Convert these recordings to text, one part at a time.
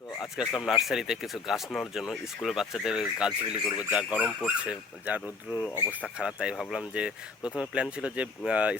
তো আজকে আসলাম নার্সারিতে কিছু গাছ নেওয়ার জন্য। স্কুলের বাচ্চাদের গাছ বিলি করব, যা গরম পড়ছে, যা রৌদ্র অবস্থা খারাপ, তাই ভাবলাম যে প্রথমে প্ল্যান ছিল যে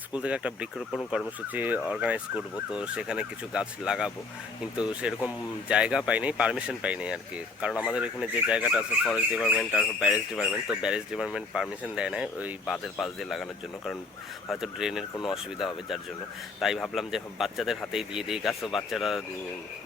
স্কুল থেকে একটা বৃক্ষরোপণ কর্মসূচি অর্গানাইজ করব, তো সেখানে কিছু গাছ লাগাবো। কিন্তু সেরকম জায়গা পাইনি পারমিশন পাইনি আর কি কারণ আমাদের এখানে যে জায়গাটা আছে ফরেস্ট ডিপার্টমেন্ট আর ব্যারেজ ডিপার্টমেন্ট তো ব্যারেজ ডিপার্টমেন্ট পারমিশন দেয় না ওই বাঁধের পাশ দিয়ে লাগানোর জন্য, কারণ হয়তো ড্রেনের কোনো অসুবিধা হবে যার জন্য। তাই ভাবলাম যে বাচ্চাদের হাতেই দিয়ে দিই গাছ, তো বাচ্চারা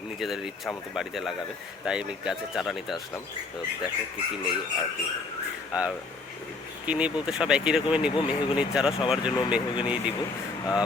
নিজেদের ইচ্ছা মতো বাড়িতে লাগাবে, তাই আমি গাছের চারা নিতে আসলাম। তো দেখো কী কী নেই আর কি। আর কি নিই বলতে সব একই রকমের নিব, মেহগুনির চারা সবার জন্য মেহগুনি দিব।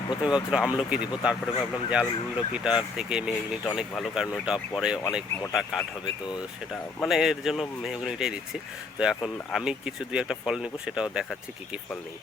প্রথমে ভাবছিলাম আমলকি দিব, তারপরে ভাবলাম যে আমলকিটার থেকে মেহগুনিটা অনেক ভালো, কারণ ওটা পরে অনেক মোটা কাঠ হবে, তো সেটা মানে এর জন্য মেহগুনিটাই দিচ্ছি। তো এখন আমি কিছু দুই একটা ফল নিব, সেটাও দেখাচ্ছি কি কি ফল নেই।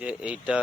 যে এইটা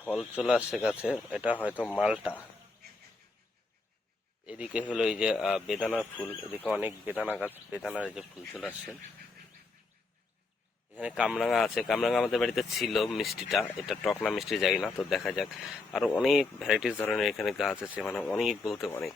ফল চলে আসছে গাছে, এটা হয়তো মালটা। এদিকে হলো এই যে বেদানার ফুল, এদিকে অনেক বেদানা গাছ, বেদানার এই যে ফুল চলে আসছে এখানে কামরাঙা আছে। কামরাঙা আমাদের বাড়িতে ছিল মিষ্টিটা, এটা টক না মিষ্টি যাই না, তো দেখা যাক। আরও অনেক ভ্যারাইটিস ধরনের এখানে গাছ আছে মানে অনেক বলতে অনেক।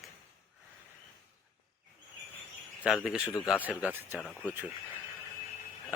চারদিকে শুধু গাছের গাছের চারা, প্রচুর।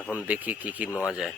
এখন দেখি কি কি নেওয়া যায়।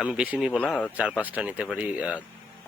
আমি বেশি নিব না, চার পাঁচটা নিতে পারি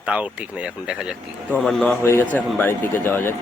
তাও ঠিক নেই, এখন দেখা যাক কি তো আমার নেওয়া হয়ে গেছে, এখন বাড়ির দিকে যাওয়া যাক।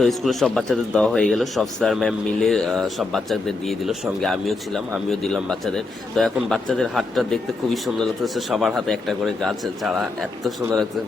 তো স্কুলে সব বাচ্চাদের দেওয়া হয়ে গেল। সব স্যার, ম্যাম মিলে সব বাচ্চাদের দিয়ে দিল। সঙ্গে আমিও ছিলাম, আমিও দিলাম বাচ্চাদের। তো এখন বাচ্চাদের হাতটা দেখতে খুবই সুন্দর লাগতেছে। সবার হাতে একটা করে গাছ, চারা এত সুন্দর লাগছে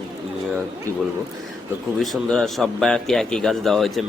কি বলব। তো খুবই সুন্দর। আর সবাইকে একই গাছ দেওয়া হয়েছে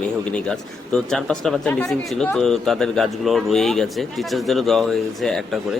মেহগিনি গাছ। তো চার পাঁচটা বাচ্চা মিসিং ছিল, তো তাদের গাছগুলো রয়েই গেছে। টিচার্সদেরও দেওয়া হয়ে গেছে একটা করে।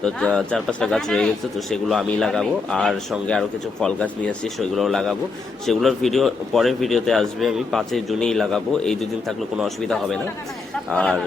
তো চার পাঁচটা গাছ রয়ে গেছে, তো সেগুলো আমি লাগাবো। আর সঙ্গে আরও কিছু ফল গাছ নিয়ে আসছি, সেগুলোও লাগাবো। সেগুলোর ভিডিও, পরের ভিডিওতে আসবে, আমি পাঁচই জুনেই লাগাবো। এই দুদিন থাকলে কোনো অসুবিধা হবে না। আর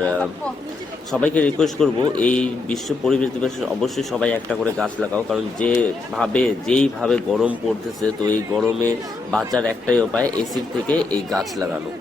সবাইকে রিকোয়েস্ট করব, এই বিশ্ব পরিবেশ দিবসে অবশ্যই সবাই একটা করে গাছ লাগাও। কারণ যে যেভাবে যেইভাবে গরম পড়তেছে, তো এই গরমে বাঁচার একটাই উপায়, এসির থেকে এই গাছ লাগানো।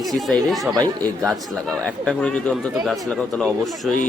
এসি সাইডে সবাই এই গাছ লাগাও। একটা করে যদি অন্তত গাছ লাগাও, তাহলে অবশ্যই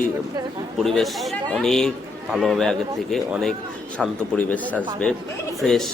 পরিবেশ অনেক ভালো হবে আগের থেকে। অনেক শান্ত পরিবেশ আসবে। ফ্রেশ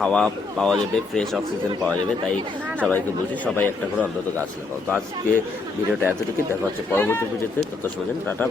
হাওয়া পাওয়া যাবে, ফ্রেশ অক্সিজেন পাওয়া যাবে, তাই সবাইকে বলছি সবাই একটা করে অন্তত গাছ লাগাও। তো আজকে ভিডিওটা এতটুকু দেখা হচ্ছে পরবর্তী পুজোতে তত সময় টাটা.